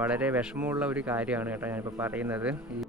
വളരെ വിഷമമുള്ള ഒരു കാര്യമാണ് കേട്ടോ ഞാനിപ്പോൾ പറയുന്നത്. ഈ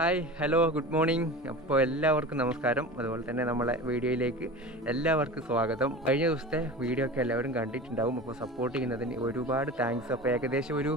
ഹായ് ഹലോ ഗുഡ് മോർണിംഗ് അപ്പോൾ എല്ലാവർക്കും നമസ്കാരം. അതുപോലെ തന്നെ നമ്മളെ വീഡിയോയിലേക്ക് എല്ലാവർക്കും സ്വാഗതം. കഴിഞ്ഞ ദിവസത്തെ വീഡിയോ ഒക്കെ എല്ലാവരും കണ്ടിട്ടുണ്ടാവും. അപ്പോൾ സപ്പോർട്ട് ചെയ്യുന്നതിന് ഒരുപാട് താങ്ക്സ് അപ്പോൾ ഏകദേശം ഒരു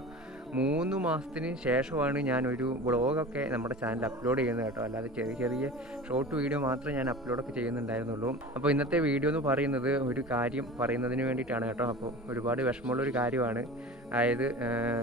മൂന്ന് മാസത്തിന് ശേഷമാണ് ഞാനൊരു വ്ളോഗൊക്കെ നമ്മുടെ ചാനൽ അപ്ലോഡ് ചെയ്യുന്നത് കേട്ടോ. അല്ലാതെ ചെറിയ ചെറിയ ഷോർട്ട് വീഡിയോ മാത്രം ഞാൻ അപ്ലോഡൊക്കെ ചെയ്യുന്നുണ്ടായിരുന്നുള്ളൂ. അപ്പോൾ ഇന്നത്തെ വീഡിയോ എന്ന് പറയുന്നത് ഒരു കാര്യം പറയുന്നതിന് വേണ്ടിയിട്ടാണ് കേട്ടോ. അപ്പോൾ ഒരുപാട് വിഷമമുള്ള ഒരു കാര്യമാണ്. അതായത്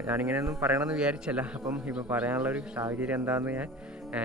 ഞാനിങ്ങനെയൊന്നും പറയണമെന്ന് വിചാരിച്ചല്ല. അപ്പം ഇപ്പോൾ പറയാനുള്ള ഒരു സാഹചര്യം എന്താണെന്ന് ഞാൻ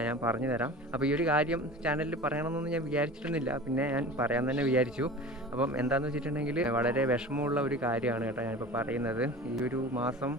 ഞാൻ പറഞ്ഞു തരാം അപ്പോൾ ഈ ഒരു കാര്യം ചാനലിൽ പറയണമെന്നൊന്നും ഞാൻ വിചാരിച്ചിട്ടൊന്നുമില്ല. പിന്നെ ഞാൻ പറയാൻ തന്നെ വിചാരിച്ചു. അപ്പം എന്താണെന്ന് വെച്ചിട്ടുണ്ടെങ്കിൽ വളരെ വിഷമമുള്ള ഒരു കാര്യമാണ് കേട്ടോ ഞാനിപ്പോൾ പറയുന്നത്. ഈ ഒരു മാസം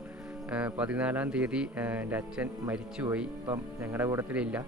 പതിനാലാം തീയതി എന്റെ അച്ഛൻ മരിച്ചുപോയി. ഇപ്പം ഞങ്ങളുടെ കൂട്ടത്തിലില്ല.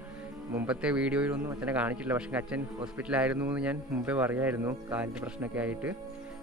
മുമ്പത്തെ വീഡിയോയിലൊന്നും അച്ഛനെ കാണിച്ചിട്ടില്ല. പക്ഷേ അച്ഛൻ ഹോസ്പിറ്റലായിരുന്നു എന്ന് ഞാൻ മുമ്പേ പറയായിരുന്നു. കാലിന്റെ പ്രശ്നമൊക്കെ ആയിട്ട്.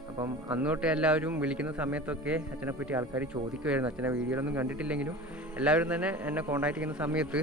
അപ്പം അന്ന് എല്ലാവരും വിളിക്കുന്ന സമയത്തൊക്കെ അച്ഛനെ പറ്റി ആൾക്കാർ ചോദിക്കുമായിരുന്നു അച്ഛനെ വീഡിയോയിലൊന്നും കണ്ടിട്ടില്ലെങ്കിലും എല്ലാവരും തന്നെ എന്നെ കോൺടാക്ട് ചെയ്യുന്ന സമയത്ത്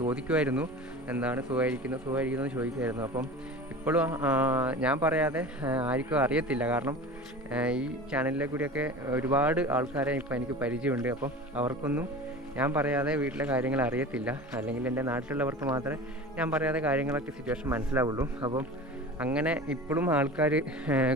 ചോദിക്കുമായിരുന്നു എന്താണ് സുഖമായിരിക്കുന്നത്? സുഖമായിരിക്കുന്നത് എന്ന് ചോദിക്കുമായിരുന്നു അപ്പം ഇപ്പോഴും ഞാൻ പറയാതെ ആർക്കും അറിയത്തില്ല. കാരണം ഈ ചാനലിലെ കൂടിയൊക്കെ ഒരുപാട് ആൾക്കാരെ ഇപ്പം എനിക്ക് പരിചയമുണ്ട്. അപ്പം അവർക്കൊന്നും ഞാൻ പറയാതെ വീട്ടിലെ കാര്യങ്ങൾ അറിയത്തില്ല. അല്ലെങ്കിൽ എന്റെ നാട്ടിലുള്ളവർക്ക് മാത്രമേ ഞാൻ പറയാതെ കാര്യങ്ങളൊക്കെ സിറ്റുവേഷൻ മനസ്സിലാവുള്ളൂ. അപ്പം അങ്ങനെ ഇപ്പോഴും ആൾക്കാർ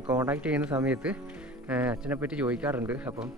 കോണ്ടാക്ട് ചെയ്യുന്ന സമയത്ത് അച്ഛനെ പറ്റി ചോദിക്കാറുണ്ട്. അപ്പം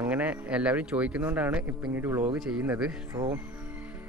അങ്ങനെ എല്ലാവരും ചോദിക്കുന്നതുകൊണ്ടാണ് ഇപ്പം ഇങ്ങോട്ട് വ്ളോഗ് ചെയ്യുന്നത്. സോ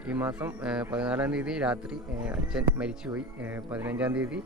ഈ മാസം പതിനാലാം തീയതി രാത്രി അച്ഛൻ മരിച്ചുപോയി. പതിനഞ്ചാം തീയതി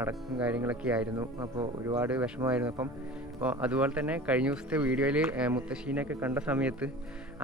അടക്കം കാര്യങ്ങളൊക്കെ ആയിരുന്നു. അപ്പോൾ ഒരുപാട് വിഷമമായിരുന്നു. അപ്പം അപ്പോൾ അതുപോലെ തന്നെ കഴിഞ്ഞ ദിവസത്തെ വീഡിയോയിൽ മുത്തശ്ശീനൊക്കെ കണ്ട സമയത്ത്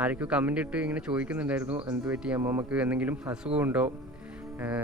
ആരൊക്കെ കമന്റ് ഇട്ട് ഇങ്ങനെ ചോദിക്കുന്നുണ്ടായിരുന്നു. എന്ത് പറ്റി അമ്മമ്മക്ക്? എന്തെങ്കിലും അസുഖമുണ്ടോ?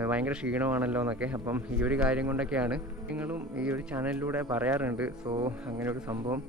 ഭയങ്കര ക്ഷീണമാണല്ലോ എന്നൊക്കെ അപ്പം ഈ ഒരു കാര്യം കൊണ്ടൊക്കെയാണ് നിങ്ങളും ഈ ഒരു ചാനലിലൂടെ പറയാറുണ്ട്. സോ അങ്ങനെ ഒരു സംഭവം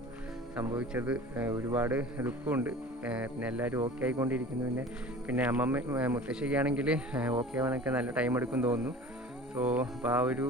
സംഭവിച്ചത് ഒരുപാട് ദുഃഖമുണ്ട്. പിന്നെ എല്ലാവരും ഓക്കെ ആയിക്കൊണ്ടിരിക്കുന്നു. പിന്നെ പിന്നെ അമ്മമ്മ മുത്തശ്ശിക്കാണെങ്കിൽ ഓക്കെ ആവാനൊക്കെ നല്ല ടൈം എടുക്കും തോന്നുന്നു. സോ അപ്പോൾ ആ ഒരു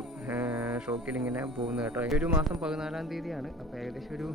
ഷോക്കിൽ ഇങ്ങനെ പോകുന്നു കേട്ടോ. ഒരു മാസം പതിനാലാം തീയതിയാണ്. അപ്പോൾ ഏകദേശം ഒരു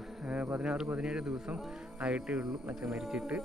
പതിനാറ് പതിനേഴ് ദിവസം ആയിട്ടേ ഉള്ളൂ. അച്ഛൻ മരിച്ചിട്ട്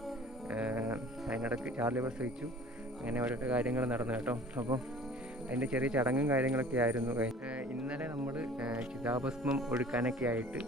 അതിനിടയ്ക്ക് ചാർലി ബസ് വെച്ചു അങ്ങനെ ഓരോരോ കാര്യങ്ങൾ നടന്നു കേട്ടോ. അപ്പോൾ അതിന്റെ ചെറിയ ചടങ്ങും കാര്യങ്ങളൊക്കെ ആയിരുന്നു. ഇന്നലെ നമ്മൾ ചിതാഭസ്മം ഒഴുക്കാനൊക്കെ ആയിട്ട്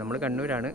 നമ്മൾ കണ്ണൂരാണ്.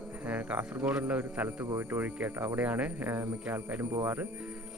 കാസർഗോഡുള്ള ഒരു സ്ഥലത്ത് പോയിട്ട് ഒഴുക്കി കേട്ടോ. അവിടെയാണ് മിക്ക ആൾക്കാരും പോവാറ്.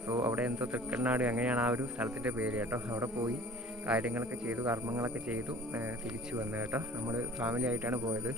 സോ അവിടെ എന്തോ തൃക്കണ്ണാട് അങ്ങനെയാണ് ആ ഒരു സ്ഥലത്തിന്റെ പേര് കേട്ടോ. അവിടെ പോയി കാര്യങ്ങളൊക്കെ ചെയ്തു കർമ്മങ്ങളൊക്കെ ചെയ്തു തിരിച്ചു വന്നു കേട്ടോ. നമ്മൾ ഫാമിലി ആയിട്ടാണ് പോയത്.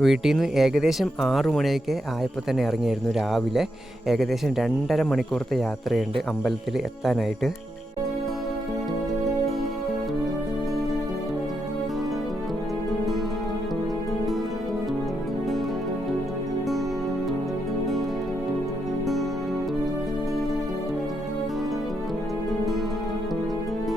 വീട്ടിൽ നിന്ന് ഏകദേശം ആറു മണിയൊക്കെ ആയപ്പോൾ തന്നെ ഇറങ്ങിയായിരുന്നു രാവിലെ. ഏകദേശം രണ്ടര മണിക്കൂറത്തെ യാത്രയുണ്ട് അമ്പലത്തിൽ എത്താനായിട്ട്.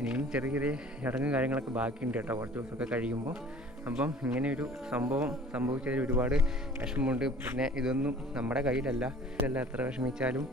ഇനിയും ചെറിയ ചെറിയ ചടങ്ങും കാര്യങ്ങളൊക്കെ ബാക്കിയുണ്ട് കേട്ടോ. കുറച്ച് ദിവസമൊക്കെ കഴിയുമ്പോൾ. അപ്പം ഇങ്ങനെ ഒരു സംഭവം സംഭവിച്ചതിൽ ഒരുപാട് വിഷമമുണ്ട്. പിന്നെ ഇതൊന്നും നമ്മുടെ കയ്യിലല്ല. ഇതല്ല എത്ര വിഷമിച്ചാലും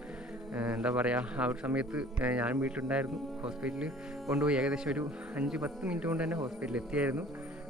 എന്താ പറയുക ആ ഒരു സമയത്ത് ഞാൻ വീട്ടിലുണ്ടായിരുന്നു. ഹോസ്പിറ്റലിൽ കൊണ്ടുപോയി ഏകദേശം ഒരു അഞ്ച് പത്ത് മിനിറ്റ് കൊണ്ട് തന്നെ ഹോസ്പിറ്റലിൽ എത്തിയായിരുന്നു.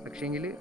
പക്ഷേങ്കിൽ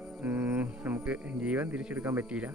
നമുക്ക് ജീവൻ തിരിച്ചെടുക്കാൻ പറ്റിയില്ല.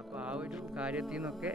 അപ്പോൾ ആ ഒരു കാര്യത്തിൽ നിന്നൊക്കെ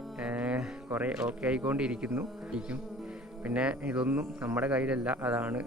കുറേ ഓക്കെ ആയിക്കൊണ്ടിരിക്കുന്നു. ഇരിക്കും പിന്നെ ഇതൊന്നും നമ്മുടെ കയ്യിലല്ല. അതാണ്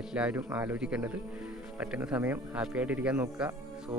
എല്ലാവരും ആലോചിക്കേണ്ടത്. പറ്റുന്ന സമയം ഹാപ്പി ആയിട്ടിരിക്കാൻ നോക്കുക. സോ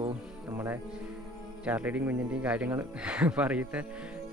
നമ്മുടെ ചാർലിയുടെയും കുഞ്ഞിന്റെയും കാര്യങ്ങൾ പറയത്തെ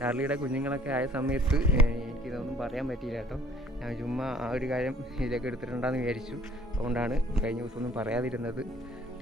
ചാർലിയുടെ കുഞ്ഞുങ്ങളൊക്കെ ആയ സമയത്ത് എനിക്കിതൊന്നും പറയാൻ പറ്റിയില്ല കേട്ടോ. ഞാൻ ചുമ്മാ ആ ഒരു കാര്യം ഇതിലേക്ക് എടുത്തിട്ടുണ്ടെന്ന് വിചാരിച്ചു. അതുകൊണ്ടാണ് കഴിഞ്ഞ ദിവസമൊന്നും പറയാതിരുന്നത്.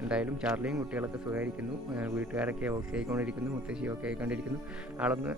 എന്തായാലും ചാർലിയും കുട്ടികളൊക്കെ സുഖമായിരിക്കുന്നു. വീട്ടുകാരൊക്കെ ഓക്കെ ആയിക്കൊണ്ടിരിക്കുന്നു മുത്തശ്ശി ഓക്കെ ആയിക്കൊണ്ടിരിക്കുന്നു ആളൊന്ന്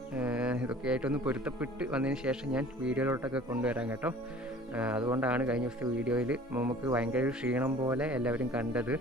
ഇതൊക്കെ ആയിട്ടൊന്ന് പൊരുത്തപ്പെട്ട് വന്നതിന് ശേഷം ഞാൻ വീഡിയോയിലോട്ടൊക്കെ കൊണ്ടുവരാം കേട്ടോ. അതുകൊണ്ടാണ് കഴിഞ്ഞ ദിവസത്തെ വീഡിയോയിൽ നമുക്ക് ഭയങ്കര ക്ഷീണം പോലെ എല്ലാവരും കണ്ടത്.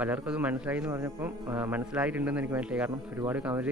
പലർക്കും അത് മനസ്സിലായി എന്ന് പറഞ്ഞപ്പം മനസ്സിലായിട്ടുണ്ടെന്ന് എനിക്ക് മനസ്സിലായി. കാരണം ഒരുപാട് അവർ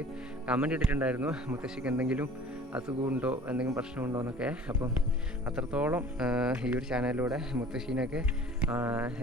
കമന്റ് ഇട്ടിട്ടുണ്ടായിരുന്നു. മുത്തശ്ശിക്ക് എന്തെങ്കിലും അസുഖമുണ്ടോ എന്തെങ്കിലും പ്രശ്നമുണ്ടോ എന്നൊക്കെ. അപ്പം അത്രത്തോളം ഈ ഒരു ചാനലിലൂടെ മുത്തശ്ശീനൊക്കെ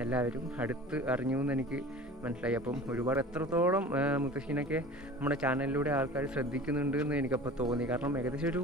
എല്ലാവരും അടുത്ത് അറിഞ്ഞു എന്ന് എനിക്ക് മനസ്സിലായി. അപ്പം ഒരുപാട് എത്രത്തോളം മുത്തശ്ശീനൊക്കെ നമ്മുടെ ചാനലിലൂടെ ആൾക്കാർ ശ്രദ്ധിക്കുന്നുണ്ട് എന്ന് എനിക്കപ്പോൾ തോന്നി. കാരണം ഏകദേശം ഒരു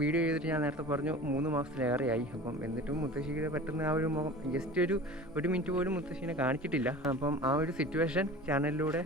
വീഡിയോ ചെയ്തിട്ട് ഞാൻ നേരത്തെ പറഞ്ഞു മൂന്ന് മാസത്തിലേറെയായി. അപ്പം എന്നിട്ടും മുത്തശ്ശിയുടെ പെട്ടെന്ന് ആ ഒരു മുഖം ജസ്റ്റ് ഒരു ഒരു മിനിറ്റ് പോലും മുത്തശ്ശീനെ കാണിച്ചിട്ടില്ല. അപ്പം ആ ഒരു സിറ്റുവേഷൻ ചാനലിലൂടെ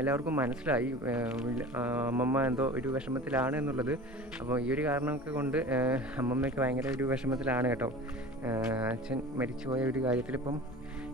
എല്ലാവർക്കും മനസ്സിലായി. അമ്മമ്മ എന്തോ ഒരു വിഷമത്തിലാണ് എന്നുള്ളത്. അപ്പോൾ ഈ ഒരു കാരണമൊക്കെ കൊണ്ട് അമ്മമ്മയൊക്കെ ഭയങ്കര ഒരു വിഷമത്തിലാണ് കേട്ടോ. അച്ഛൻ മരിച്ചുപോയ ഒരു കാര്യത്തിൽ ഇപ്പം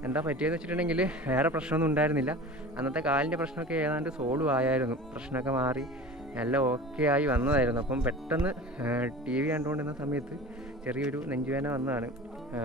എന്താ പറ്റിയതെന്ന് വെച്ചിട്ടുണ്ടെങ്കിൽ വേറെ പ്രശ്നമൊന്നും ഉണ്ടായിരുന്നില്ല. അന്നത്തെ കാലിന്റെ പ്രശ്നമൊക്കെ ഏതാണ്ട് സോൾവ് ആയായിരുന്നു. പ്രശ്നമൊക്കെ മാറി എല്ലാം ഓക്കെ ആയി വന്നതായിരുന്നു. അപ്പം പെട്ടെന്ന് ടി വി കണ്ടുകൊണ്ടിരുന്ന സമയത്ത് ചെറിയൊരു നെഞ്ചുവേന വന്നതാണ്.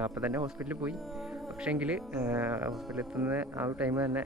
അപ്പം തന്നെ ഹോസ്പിറ്റലിൽ പോയി. പക്ഷേങ്കിൽ ഹോസ്പിറ്റലിൽ എത്തുന്ന ആ ഒരു ടൈം തന്നെ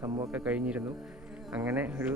സംഭവമൊക്കെ കഴിഞ്ഞിരുന്നു. അങ്ങനെ ഒരു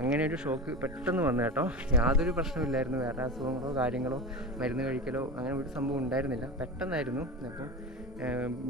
അങ്ങനെ ഒരു ഷോക്ക് പെട്ടെന്ന് വന്നു കേട്ടോ. യാതൊരു പ്രശ്നമില്ലായിരുന്നു വേറെ അസുഖങ്ങളോ കാര്യങ്ങളോ മരുന്ന് കഴിക്കലോ അങ്ങനെ ഒരു സംഭവം ഉണ്ടായിരുന്നില്ല. പെട്ടെന്നായിരുന്നു. അപ്പോൾ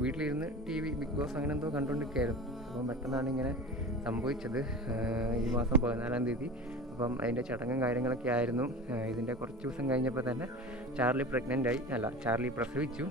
വീട്ടിലിരുന്ന് ടി വി ബിഗ് ബോസ് അങ്ങനെ എന്തോ കണ്ടുകൊണ്ടിരിക്കുകയായിരുന്നു. അപ്പം പെട്ടെന്നാണ് ഇങ്ങനെ സംഭവിച്ചത്. ഈ മാസം പതിനാലാം തീയതി. അപ്പം അതിന്റെ ചടങ്ങും കാര്യങ്ങളൊക്കെ ആയിരുന്നു. ഇതിന്റെ കുറച്ച് ദിവസം കഴിഞ്ഞപ്പോൾ തന്നെ ചാർലി പ്രഗ്നന്റ് ആയി. അല്ല ചാർലി പ്രസവിച്ചു.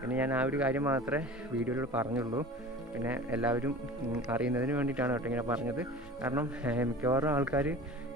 പിന്നെ ഞാൻ ആ ഒരു കാര്യം മാത്രമേ വീഡിയോയിലൂടെ പറഞ്ഞുള്ളൂ. പിന്നെ എല്ലാവരും അറിയുന്നതിന് വേണ്ടിയിട്ടാണ് കേട്ടോ ഇങ്ങനെ പറഞ്ഞത്. കാരണം മിക്കവാറും ആൾക്കാർ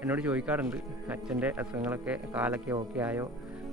എന്നോട് ചോദിക്കാറുണ്ട് അച്ഛന്റെ അസുഖങ്ങളൊക്കെ കാലൊക്കെ ഓക്കെ ആയോ?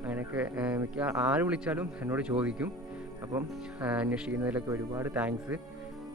അങ്ങനെയൊക്കെ മിക്ക ആര് വിളിച്ചാലും എന്നോട് ചോദിക്കും. അപ്പം അന്വേഷിക്കുന്നതിലൊക്കെ ഒരുപാട് താങ്ക്സ്.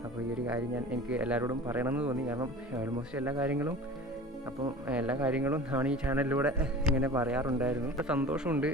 അപ്പോൾ ഈ ഒരു കാര്യം ഞാൻ എനിക്ക് എല്ലാവരോടും പറയണമെന്ന് തോന്നി. കാരണം ഓൾമോസ്റ്റ് എല്ലാ കാര്യങ്ങളും അപ്പം എല്ലാ കാര്യങ്ങളും ആണ് ഈ ചാനലിലൂടെ ഇങ്ങനെ പറയാറുണ്ടായിരുന്നു. അപ്പോൾ സന്തോഷമുണ്ട്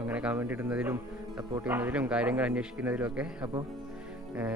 അങ്ങനെ കമന്റ് ഇടുന്നതിലും സപ്പോർട്ട് ചെയ്യുന്നതിലും കാര്യങ്ങൾ അന്വേഷിക്കുന്നതിലും ഒക്കെ. അപ്പോൾ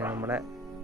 നമ്മുടെ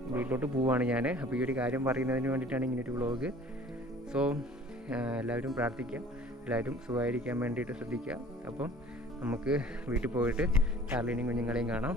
വീട്ടിലോട്ട് പോവുകയാണ് ഞാൻ അപ്പോൾ ഈ ഒരു കാര്യം പറയുന്നതിന് വേണ്ടിയിട്ടാണ് ഇങ്ങനെ ഒരു വ്ളോഗ്. സോ എല്ലാവരും പ്രാർത്ഥിക്കുക. എല്ലാവരും സുഖമായിരിക്കാൻ വേണ്ടിയിട്ട് ശ്രദ്ധിക്കുക. അപ്പം നമുക്ക് വീട്ടിൽ പോയിട്ട് ചാർലിനെയും കുഞ്ഞുങ്ങളെയും കാണാം.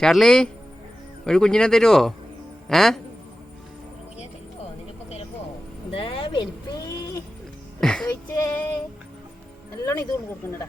ചാർലി ഒരു കുഞ്ഞിനെ തരുമോ ഏ? നല്ലോണം ഇത് കൊണ്ട് കൊടുക്കണ്ടടാ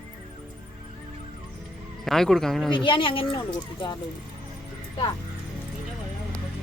ഞാൻ കൊടുക്കാം അങ്ങനെ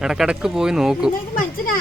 ഇടക്കിടക്ക് പോയി നോക്കും. നിങ്ങൾക്ക് മനസ്സിലാ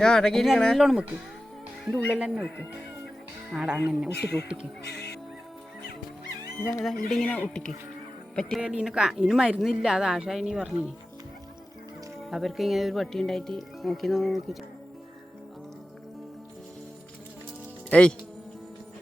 ഞാൻ അടങ്ങിയിരിക്കണേ നല്ലോണം വെക്കും. എന്റെ ഉള്ളിൽ തന്നെ വെക്കും. ആടാ അങ്ങനെ ഒട്ടിക്ക് ഒട്ടിക്ക് ഇതാ ഇതാ ഇവിടെ ഇങ്ങനെ ഒട്ടിക്ക് പറ്റിയ ഇനി മരുന്നില്ല അത് ആശാ ഇനി പറഞ്ഞിനി. അവർക്ക് ഇങ്ങനെ ഒരു പട്ടി ഉണ്ടായിട്ട് നോക്കി നോക്കി. ഏയ്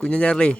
കുഞ്ഞു ചാർലി